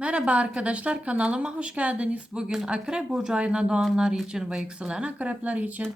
Merhaba arkadaşlar kanalıma hoş geldiniz. Bugün Akrep Burcu ayına doğanlar için ve yükselen akrepler için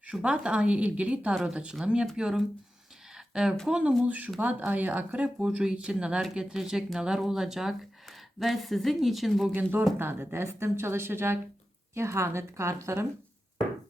Şubat ayı ilgili tarot açılım yapıyorum. Ee, konumuz Şubat ayı Akrep Burcu için neler getirecek, neler olacak ve sizin için bugün 4 tane destem çalışacak. Kehanet kartlarım,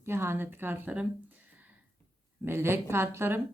kehanet kartlarım, melek kartlarım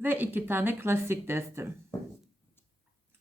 ve iki tane klasik destem.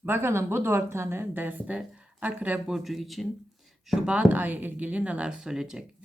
Bakalım bu dört tane deste Akrep Burcu için Şubat ayı ilgili neler söyleyecek.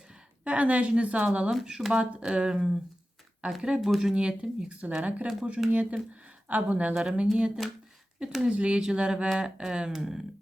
Ve enerjinizi alalım. Şubat Akrep Burcu niyetim, yükselen Akrep Burcu niyetim, abonelerime niyetim, bütün izleyicilere ve ım,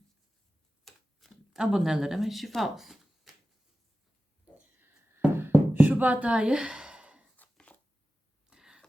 abonelerime şifa olsun. Şubat ayı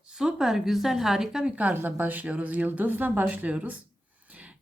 süper güzel harika bir kartla başlıyoruz. Yıldızla başlıyoruz.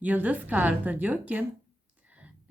Yıldız kartı diyor ki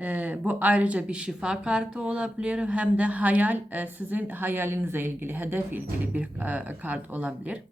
e, bu ayrıca bir şifa kartı olabilir hem de hayal e, sizin hayalinizle ilgili hedef ilgili bir e, kart olabilir.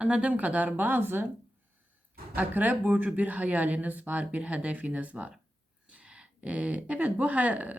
Anladığım kadar bazı akrep burcu bir hayaliniz var, bir hedefiniz var. E, evet bu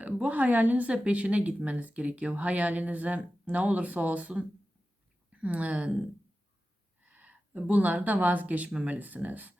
bu hayalinizle peşine gitmeniz gerekiyor. Hayalinize ne olursa olsun e, bunlardan vazgeçmemelisiniz.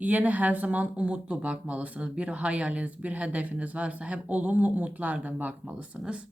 Yine her zaman umutlu bakmalısınız. Bir hayaliniz, bir hedefiniz varsa hep olumlu umutlardan bakmalısınız.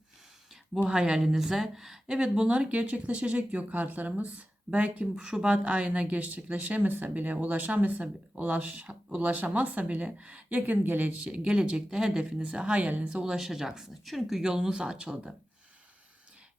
Bu hayalinize. Evet bunları gerçekleşecek diyor kartlarımız. Belki Şubat ayına gerçekleşemese bile, ulaşamasa, ulaş, ulaşamazsa bile yakın gelece gelecekte hedefinize, hayalinize ulaşacaksınız. Çünkü yolunuz açıldı.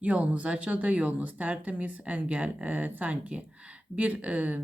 Yolunuz açıldı, yolunuz tertemiz, engel e, sanki bir e,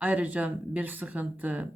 ayrıca bir sıkıntı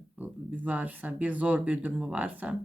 varsa, bir zor bir durumu varsa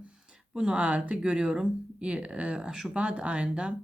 bunu artık görüyorum. E, Şubat ayında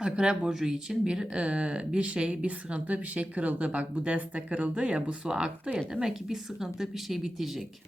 Akrep burcu için bir e, bir şey, bir sıkıntı, bir şey kırıldı. Bak bu deste kırıldı ya, bu su aktı ya demek ki bir sıkıntı, bir şey bitecek.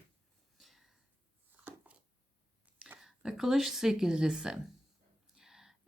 Kılıç sekizlisi.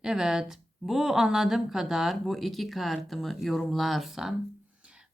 Evet, bu anladığım kadar bu iki kartımı yorumlarsam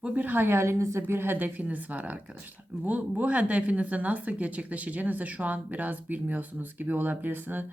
bu bir hayalinizde bir hedefiniz var arkadaşlar. Bu, bu hedefinizi nasıl gerçekleşeceğinizi şu an biraz bilmiyorsunuz gibi olabilirsiniz.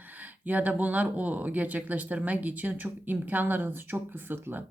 Ya da bunlar o gerçekleştirmek için çok imkanlarınız çok kısıtlı.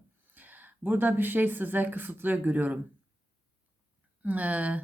Burada bir şey size kısıtlıyor görüyorum. Ee,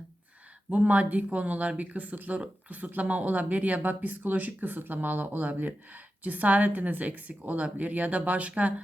bu maddi konular bir kısıtlı, kısıtlama olabilir ya da psikolojik kısıtlama olabilir. Cesaretiniz eksik olabilir ya da başka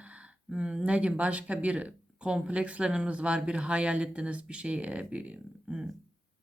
hmm, ne diyeyim başka bir kompleksleriniz var, bir hayal ettiğiniz bir şey, bir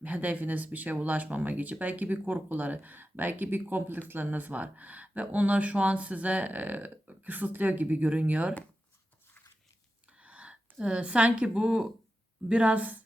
hedefiniz bir şeye ulaşmamak için belki bir korkuları, belki bir kompleksleriniz var ve onlar şu an size kısıtlıyor gibi görünüyor. Sanki bu biraz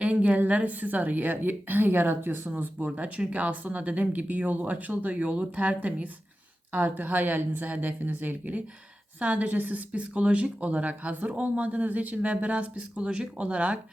engelleri siz yaratıyorsunuz burada. Çünkü aslında dediğim gibi yolu açıldı, yolu tertemiz. Artık hayalinize, hedefinize ilgili. Sadece siz psikolojik olarak hazır olmadığınız için ve biraz psikolojik olarak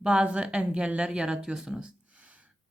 bazı engeller yaratıyorsunuz.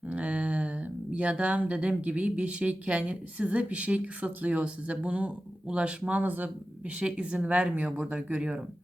Ee, ya da dediğim gibi bir şey kendi size bir şey kısıtlıyor size bunu ulaşmanıza bir şey izin vermiyor burada görüyorum.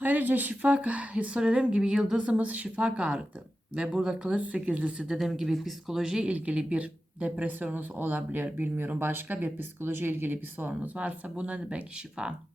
Ayrıca şifa söylediğim gibi yıldızımız şifa kartı ve burada kılıç sekizlisi dediğim gibi psikoloji ilgili bir depresyonunuz olabilir bilmiyorum başka bir psikoloji ilgili bir sorunuz varsa buna belki şifa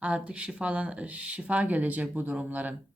artık şifalan şifa gelecek bu durumların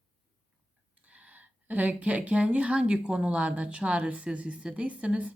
ee, kendi hangi konularda çaresiz hissediyseniz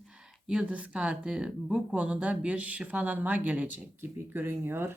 yıldız kartı bu konuda bir şifalanma gelecek gibi görünüyor.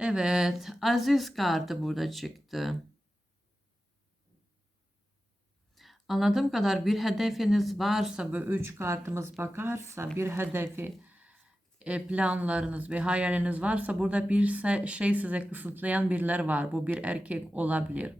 Evet, aziz kartı burada çıktı. Anladığım kadar bir hedefiniz varsa bu üç kartımız bakarsa bir hedefi e, planlarınız ve hayaliniz varsa burada bir şey size kısıtlayan biriler var. Bu bir erkek olabilir.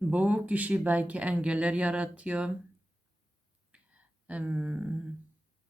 Bu kişi belki engeller yaratıyor.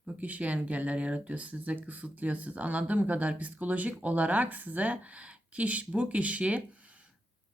Bu kişi engeller yaratıyor. Size kısıtlıyor. Siz anladığım kadar psikolojik olarak size kişi, bu kişi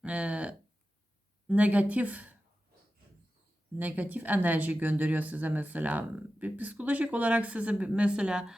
e, negatif negatif enerji gönderiyor size mesela. Psikolojik olarak size mesela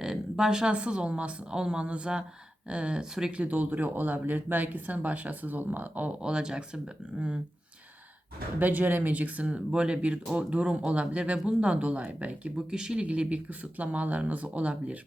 e, başarısız olması, olmanıza e, sürekli dolduruyor olabilir. Belki sen başarısız olma, olacaksın. Hmm. beceremeyeceksin. Böyle bir durum olabilir ve bundan dolayı belki bu kişiyle ilgili bir kısıtlamalarınız olabilir.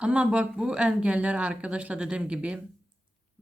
Ama bak bu engeller arkadaşlar dediğim gibi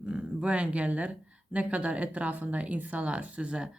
m, bu engeller ne kadar etrafında insanlar size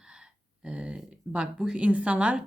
e, bak bu insanlar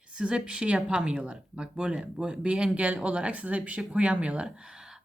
size bir şey yapamıyorlar. Bak böyle bir engel olarak size bir şey koyamıyorlar.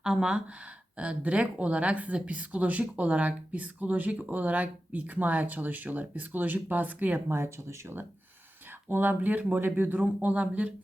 Ama e, direkt olarak size psikolojik olarak psikolojik olarak yıkmaya çalışıyorlar. Psikolojik baskı yapmaya çalışıyorlar. Olabilir böyle bir durum olabilir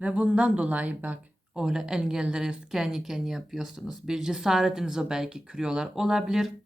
ve bundan dolayı bak öyle engelleri kendi kendi yapıyorsunuz. Bir cesaretinizi belki kırıyorlar. Olabilir.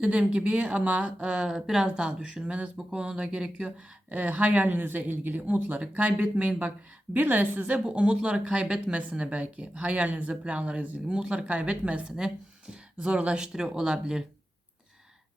Dediğim gibi ama e, biraz daha düşünmeniz bu konuda gerekiyor. E, hayalinize ilgili umutları kaybetmeyin. Bak birileri size bu umutları kaybetmesini belki hayalinize planlarınızı umutları kaybetmesini zorlaştırıyor olabilir.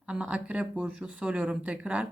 Ama Akrep Burcu soruyorum tekrar.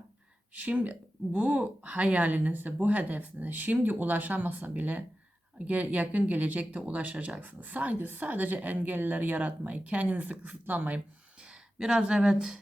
Şimdi bu hayalinize, bu hedefinize şimdi ulaşamasa bile yakın gelecekte ulaşacaksınız. Sadece sadece engeller yaratmayın, kendinizi kısıtlamayın. Biraz evet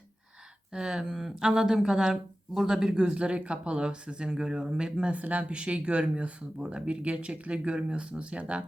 e, anladığım kadar burada bir gözleri kapalı sizin görüyorum. Me- Mesela bir şey görmüyorsunuz burada, bir gerçekliği görmüyorsunuz ya da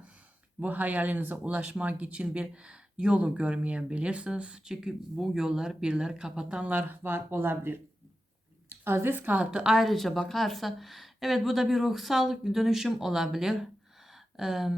bu hayalinize ulaşmak için bir yolu görmeyebilirsiniz. Çünkü bu yollar birileri kapatanlar var olabilir. Aziz kartı ayrıca bakarsa evet bu da bir ruhsal dönüşüm olabilir. Eee,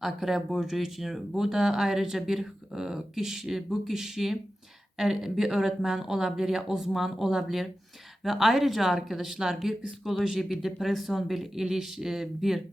Akrep burcu için bu da ayrıca bir e, kişi bu kişi er- bir öğretmen olabilir ya uzman olabilir ve ayrıca arkadaşlar bir psikoloji bir depresyon bir iliş e, bir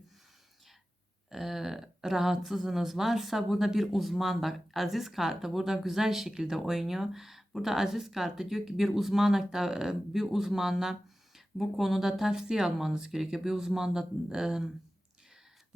e, rahatsızlığınız varsa burada bir uzman bak aziz kartı burada güzel şekilde oynuyor. Burada aziz kartı diyor ki bir uzmanla e, bir uzmanla bu konuda tavsiye almanız gerekiyor. Bir uzmanla e,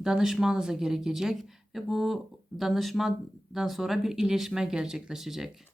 danışmanıza gerekecek ve bu danışmadan sonra bir iyileşme gerçekleşecek.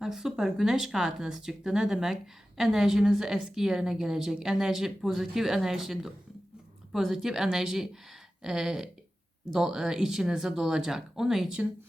Bak süper güneş kartınız çıktı. Ne demek? Enerjiniz eski yerine gelecek. Enerji pozitif enerji pozitif enerji e, do, e, içinize dolacak. Onun için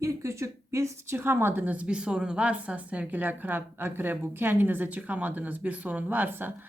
bir küçük biz çıkamadığınız bir sorun varsa sevgili akrep, akrebu kendinize çıkamadığınız bir sorun varsa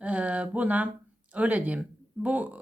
e, buna öyle diyeyim bu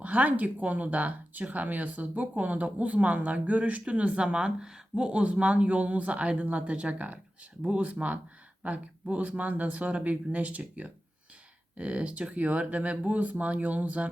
e, hangi konuda çıkamıyorsunuz bu konuda uzmanla görüştüğünüz zaman bu uzman yolunuzu aydınlatacak arkadaşlar bu uzman bak bu uzmandan sonra bir güneş çıkıyor e, çıkıyor demek bu uzman yolunuza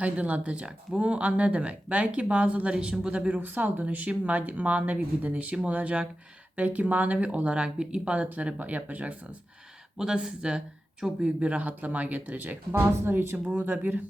aydınlatacak. Bu an ne demek? Belki bazıları için bu da bir ruhsal dönüşüm, manevi bir dönüşüm olacak. Belki manevi olarak bir ibadetleri ba- yapacaksınız. Bu da size çok büyük bir rahatlama getirecek. Bazıları için burada bir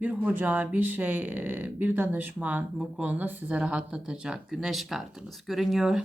bir hoca, bir şey, e, bir danışman bu konuda size rahatlatacak. Güneş kartımız görünüyor.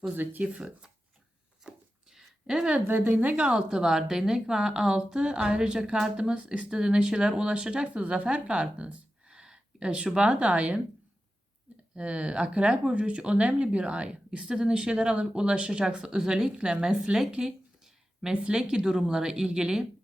Pozitif Evet ve değnek altı var. Değnek altı ayrıca kartımız istediğiniz şeyler ulaşacaksınız. Zafer kartınız. E, Şubat ayı e, Akrep Burcu için önemli bir ay. İstediğiniz şeyler alıp ulaşacaksınız. Özellikle mesleki mesleki durumlara ilgili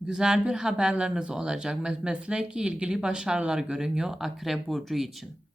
güzel bir haberleriniz olacak. Mes- Mesleki ilgili başarılar görünüyor Akrep Burcu için.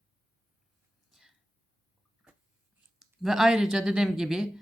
Ve ayrıca dediğim gibi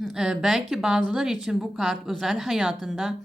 e, belki bazıları için bu kart özel hayatında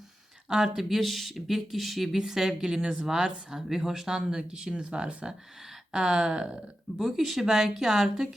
artı bir bir kişi, bir sevgiliniz varsa, bir hoşlandığı kişiniz varsa bu kişi belki artık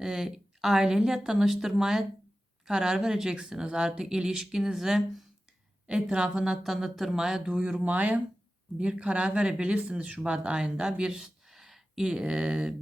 e, aileyle tanıştırmaya karar vereceksiniz. Artık ilişkinizi etrafına tanıtırmaya, duyurmaya bir karar verebilirsiniz Şubat ayında. Bir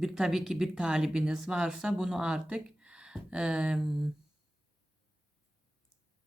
bir tabii ki bir talibiniz varsa bunu artık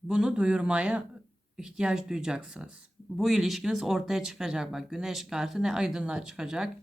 bunu duyurmaya ihtiyaç duyacaksınız. Bu ilişkiniz ortaya çıkacak. Bak güneş kartı ne aydınlığa çıkacak.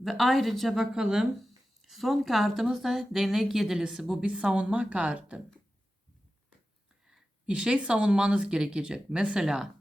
Ve ayrıca bakalım son kartımız da değnek yedilisi. Bu bir savunma kartı. Bir şey savunmanız gerekecek. Mesela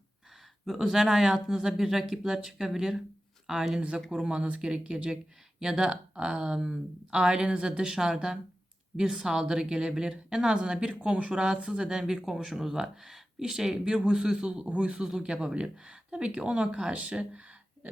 ve özel hayatınıza bir rakipler çıkabilir. Ailenize korumanız gerekecek. Ya da am, ailenize dışarıdan bir saldırı gelebilir. En azından bir komşu rahatsız eden bir komşunuz var. Bir şey bir huysuzluk, huysuzluk yapabilir. Tabii ki ona karşı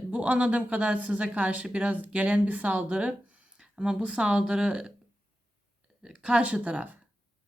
bu anladığım kadar size karşı biraz gelen bir saldırı ama bu saldırı karşı taraf.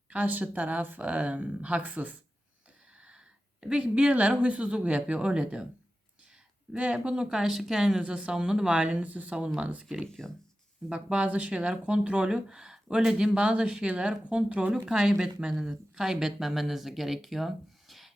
Karşı taraf e, haksız. Bir, birileri huysuzluk yapıyor öyle diyor. Ve bunu karşı kendinizi savunun ve ailenizi savunmanız gerekiyor. Bak bazı şeyler kontrolü öyle diyeyim bazı şeyler kontrolü kaybetmeniz, kaybetmemeniz gerekiyor.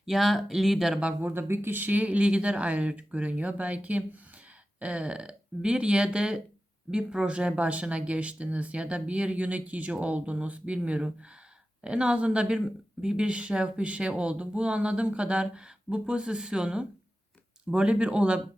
Ya lider bak burada bir kişi lider ayrı görünüyor. Belki e, bir yerde bir proje başına geçtiniz ya da bir yönetici oldunuz bilmiyorum. En azından bir bir, bir şey bir şey oldu. Bu anladığım kadar bu pozisyonu böyle bir ola,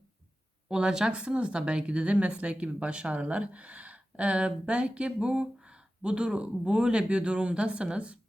olacaksınız da belki de, de mesleki bir başarılar. Ee, belki bu bu dur böyle bir durumdasınız.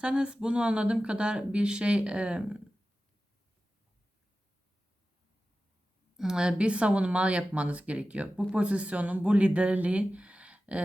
Sanız bunu anladığım kadar bir şey e, e, bir savunma yapmanız gerekiyor. Bu pozisyonun, bu liderliği e,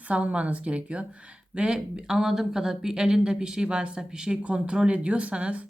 savunmanız gerekiyor. Ve anladığım kadar bir elinde bir şey varsa, bir şey kontrol ediyorsanız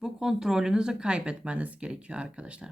bu kontrolünüzü kaybetmeniz gerekiyor arkadaşlar.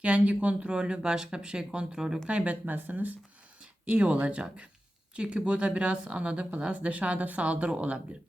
Kendi kontrolü, başka bir şey kontrolü kaybetmezseniz iyi olacak. Çünkü burada biraz anladığım kadar dışarıda saldırı olabilir.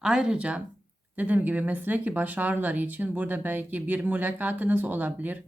Ayrıca dediğim gibi mesleki başarıları için burada belki bir mülakatınız olabilir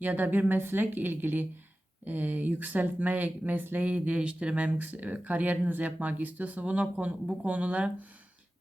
ya da bir meslek ilgili e, yükseltme, mesleği değiştirme, yüks- kariyerinizi yapmak istiyorsanız buna konu, bu konular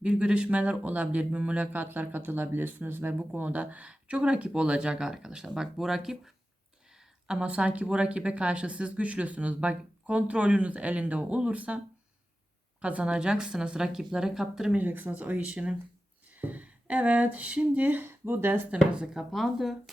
bir görüşmeler olabilir, bir mülakatlar katılabilirsiniz ve bu konuda çok rakip olacak arkadaşlar. Bak bu rakip ama sanki bu rakibe karşı siz güçlüsünüz. Bak kontrolünüz elinde olursa kazanacaksınız. Rakiplere kaptırmayacaksınız o işini. Evet şimdi bu destemiz kapandı.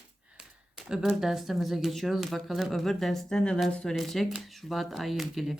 Öbür destemize geçiyoruz. Bakalım öbür deste neler söyleyecek Şubat ayı ilgili.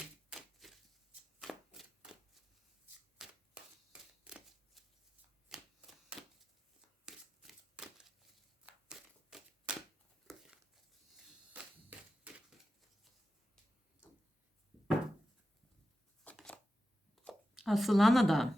Asılan adam.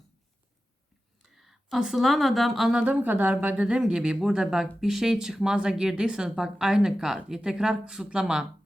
Asılan adam anladığım kadar bak dediğim gibi burada bak bir şey çıkmaza girdiyseniz bak aynı kart. Tekrar kısıtlama.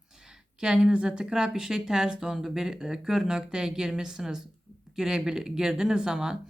Kendinize tekrar bir şey ters döndü. Bir e, kör noktaya girmişsiniz. Girebil girdiğiniz zaman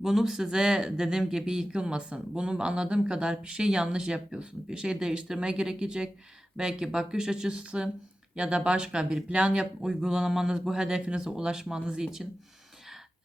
bunu size dediğim gibi yıkılmasın. Bunu anladığım kadar bir şey yanlış yapıyorsun. Bir şey değiştirmeye gerekecek. Belki bakış açısı ya da başka bir plan yap uygulamanız bu hedefinize ulaşmanız için.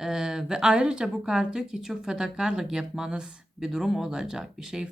Ee, ve ayrıca bu kart diyor ki çok fedakarlık yapmanız bir durum olacak. Bir şey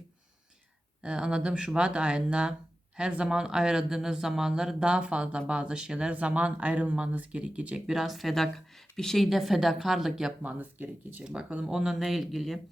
e, anladım Şubat ayında her zaman ayırdığınız zamanları daha fazla bazı şeyler zaman ayrılmanız gerekecek. Biraz fedak bir şeyde fedakarlık yapmanız gerekecek. Bakalım onunla ne ilgili.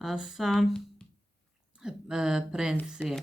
Asa e, Prensi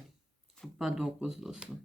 Kupa dokuzlusu.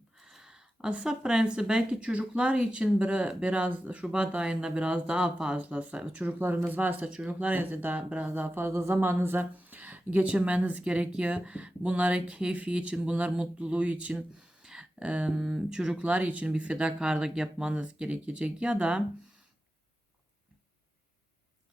Asa Prensi belki çocuklar için bir- biraz Şubat ayında biraz daha fazla çocuklarınız varsa çocuklarınızı da biraz daha fazla zamanınıza geçirmeniz gerekiyor. Bunlara keyfi için, bunlar mutluluğu için çocuklar için bir fedakarlık yapmanız gerekecek ya da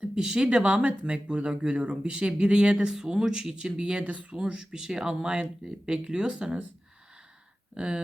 bir şey devam etmek burada görüyorum. Bir şey bir yerde sonuç için bir yerde sonuç bir şey almaya bekliyorsanız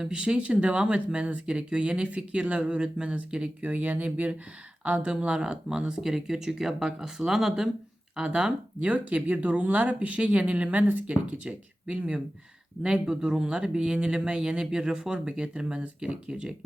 bir şey için devam etmeniz gerekiyor. Yeni fikirler öğretmeniz gerekiyor. Yeni bir adımlar atmanız gerekiyor. Çünkü bak asılan adım adam diyor ki bir durumlara bir şey yenilemeniz gerekecek. Bilmiyorum ne bu durumları bir yenileme yeni bir reform getirmeniz gerekecek.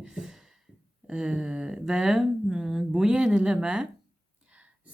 E, ve hmm, bu yenileme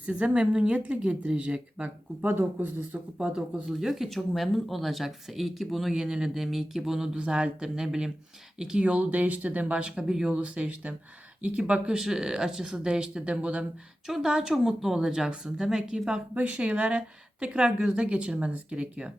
size memnuniyetle getirecek. Bak kupa dokuzlusu kupa dokuzlu diyor ki çok memnun olacaksın. İyi ki bunu yeniledim, iyi ki bunu düzelttim ne bileyim. İki yolu değiştirdim, başka bir yolu seçtim. İki bakış e, açısı değiştirdim bu da. Çok daha çok mutlu olacaksın. Demek ki bak bu şeylere tekrar gözde geçirmeniz gerekiyor.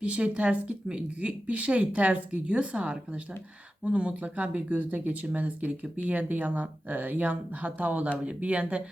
Bir şey ters gitmiyor. Bir şey ters gidiyorsa arkadaşlar bunu mutlaka bir gözde geçirmeniz gerekiyor. Bir yerde yalan, e, yan hata olabilir. Bir yerde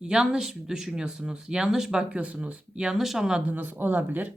yanlış düşünüyorsunuz, yanlış bakıyorsunuz, yanlış anladığınız olabilir.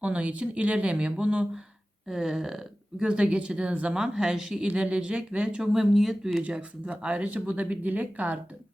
Onun için ilerlemiyor. Bunu e, gözde geçirdiğiniz zaman her şey ilerleyecek ve çok memnuniyet duyacaksınız. Ve ayrıca bu da bir dilek kartı.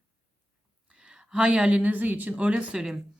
Hayalinizi için öyle söyleyeyim.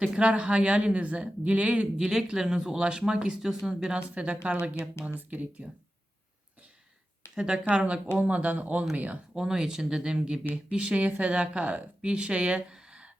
Tekrar hayalinize, dile, dileklerinize ulaşmak istiyorsanız biraz fedakarlık yapmanız gerekiyor. Fedakarlık olmadan olmuyor. Onun için dediğim gibi bir şeye fedakar bir şeye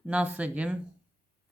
nasıl diyeyim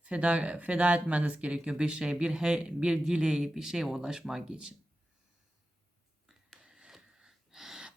feda, feda etmeniz gerekiyor bir şey bir he, bir dileği bir şeye ulaşmak için.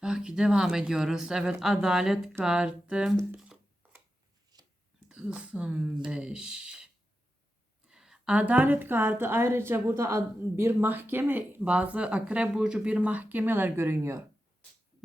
Bak devam ediyoruz. Evet adalet kartı. Tılsım 5. Adalet kartı ayrıca burada ad- bir mahkeme bazı akrep burcu bir mahkemeler görünüyor.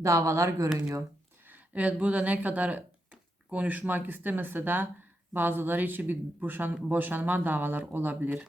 Davalar görünüyor. Evet burada ne kadar konuşmak istemese de bazıları için bir boşan, boşanma davalar olabilir.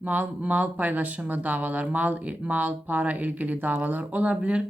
Mal mal paylaşımı davalar, mal mal para ilgili davalar olabilir.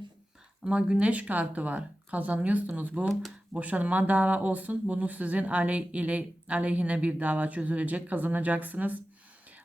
Ama güneş kartı var. Kazanıyorsunuz bu boşanma dava olsun. Bunu sizin aley, ile, aleyhine bir dava çözülecek. Kazanacaksınız.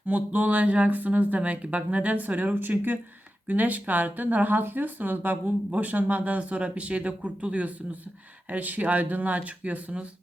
Mutlu olacaksınız demek ki. Bak neden söylüyorum? Çünkü güneş kartı rahatlıyorsunuz. Bak bu boşanmadan sonra bir şeyde kurtuluyorsunuz. Her şey aydınlığa çıkıyorsunuz.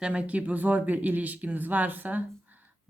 Demek ki bu zor bir ilişkiniz varsa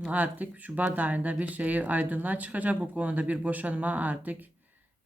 artık Şubat ayında bir şey aydınlığa çıkacak. Bu konuda bir boşanma artık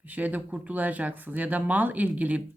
bir şeyde kurtulacaksınız. Ya da mal ilgili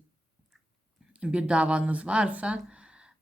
bir davanız varsa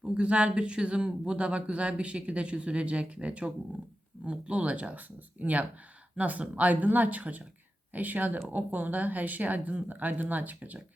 bu güzel bir çözüm, bu dava güzel bir şekilde çözülecek ve çok mutlu olacaksınız. Ya nasıl aydınlığa çıkacak. Şey o konuda her şey aydın, aydınlığa çıkacak.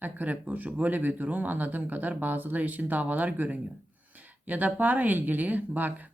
Akrep burcu böyle bir durum anladığım kadar bazıları için davalar görünüyor. Ya da para ilgili bak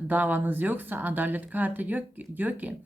davanız yoksa adalet kartı diyor, diyor ki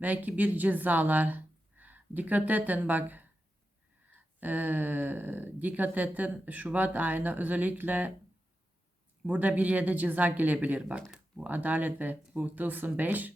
belki bir cezalar dikkat edin bak ee, dikkat edin Şubat ayına özellikle burada bir yerde ceza gelebilir bak. Bu adalet ve bu tılsım 5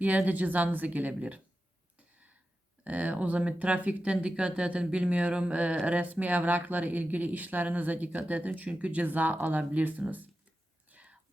bir yerde cezanızı gelebilir. Ee, o zaman trafikten dikkat edin bilmiyorum ee, resmi evrakları ilgili işlerinize dikkat edin çünkü ceza alabilirsiniz.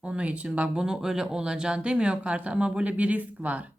Onun için bak bunu öyle olacağını demiyor kart ama böyle bir risk var.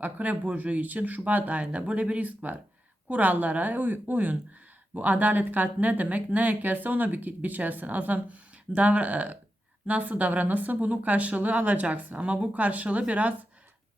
Akrep burcu için Şubat ayında böyle bir risk var. Kurallara uy- uyun. Bu adalet kartı ne demek? Ne ekerse ona bi- biçersin. Azam davra nasıl davranırsa bunu karşılığı alacaksın. Ama bu karşılığı biraz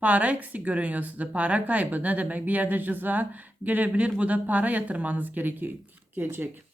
para eksik görünüyor size. Para kaybı ne demek? Bir yerde ceza gelebilir. Bu da para yatırmanız gerekecek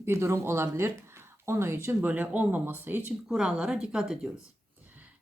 bir durum olabilir. Onun için böyle olmaması için kurallara dikkat ediyoruz.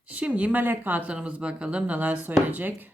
Şimdi melek kartlarımız bakalım neler söyleyecek.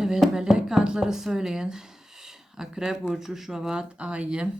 Evet melek kartları söyleyin. Akrep burcu Şubat ayı.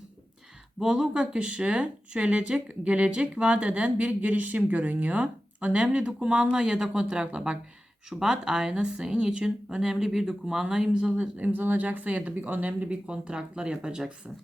Bolluk akışı gelecek, gelecek vaat eden bir girişim görünüyor. Önemli dokümanla ya da kontratla bak Şubat ayına senin için önemli bir dokümanlar imzala, imzalacaksa ya da bir önemli bir kontratlar yapacaksın.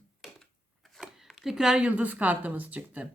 Tekrar yıldız kartımız çıktı.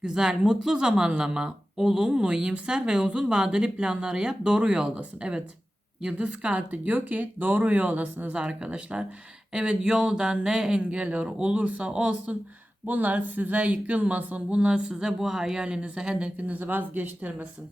Güzel, mutlu zamanlama, olumlu, iyimser ve uzun vadeli planları yap, doğru yoldasın. Evet, Yıldız kartı diyor ki doğru yoldasınız arkadaşlar. Evet yoldan ne engeller olursa olsun bunlar size yıkılmasın. Bunlar size bu hayalinizi, hedefinizi vazgeçtirmesin.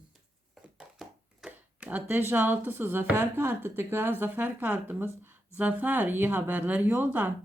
Ateş altısı zafer kartı tekrar zafer kartımız. Zafer iyi haberler yoldan.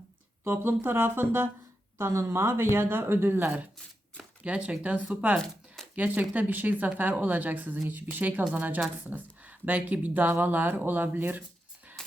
Toplum tarafında tanınma ve ya da ödüller. Gerçekten süper. Gerçekten bir şey zafer olacak sizin için. Bir şey kazanacaksınız. Belki bir davalar olabilir.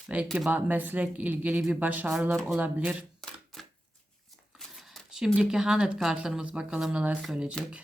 Belki meslek ilgili bir başarılar olabilir. Şimdiki hanet kartlarımız bakalım neler söyleyecek.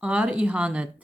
Ağır ihanet.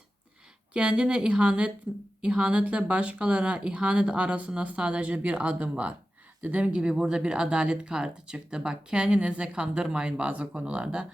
Kendine ihanet, ihanetle başkalarına ihanet arasında sadece bir adım var. Dediğim gibi burada bir adalet kartı çıktı. Bak kendinize kandırmayın bazı konularda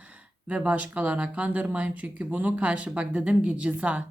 ve başkalarına kandırmayın. Çünkü bunu karşı bak dediğim gibi ceza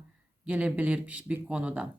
gelebilir bir konuda.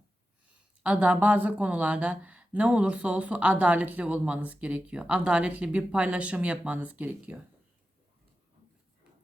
Ada bazı konularda ne olursa olsun adaletli olmanız gerekiyor. Adaletli bir paylaşım yapmanız gerekiyor.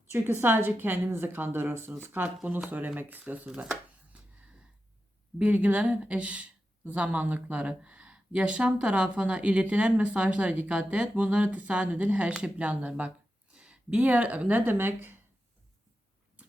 Çünkü sadece kendinizi kandırırsınız. Kart bunu söylemek istiyor size. Bilgiler eş zamanlıkları. Yaşam tarafına iletilen mesajlara dikkat et. Bunları tesadüf değil her şey planlar. Bak bir yer ne demek?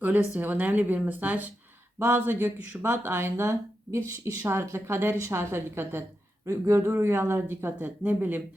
Öylesine önemli bir mesaj. Bazı ki Şubat ayında bir işaretle, kader işaretine dikkat et. Gördüğü rüyalara dikkat et. Ne bileyim.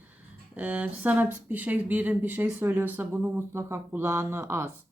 e, sana bir şey, birin bir şey söylüyorsa bunu mutlaka kulağını az.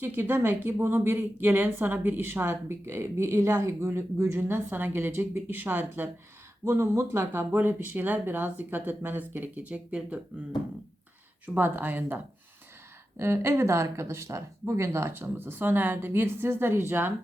Çünkü demek ki bunu bir gelen sana bir işaret, bir, bir ilahi gü- gücünden sana gelecek bir işaretler. Bunu mutlaka böyle bir şeyler biraz dikkat etmeniz gerekecek bir de, hmm, Şubat ayında. Ee, Evet arkadaşlar, bugün de açılımımızı sona erdi. Bir sizden ricam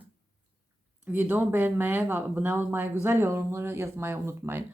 videomu beğenmeye ve abone olmayı, güzel yorumları yazmayı unutmayın.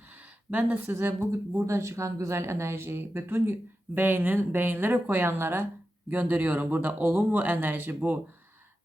Ben de size bu buradan çıkan güzel enerjiyi bütün beğenin beğenilere koyanlara gönderiyorum. Burada olumlu enerji bu.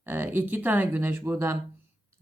Ee, iki tane güneş buradan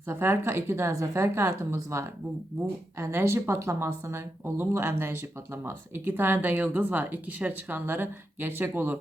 zafer iki tane zafer kartımız var. Bu bu enerji patlamasının olumlu enerji patlaması. İki tane de yıldız var. İkişer çıkanları gerçek olur.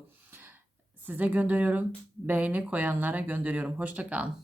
Size gönderiyorum. Beğeni koyanlara gönderiyorum. Hoşça kalın.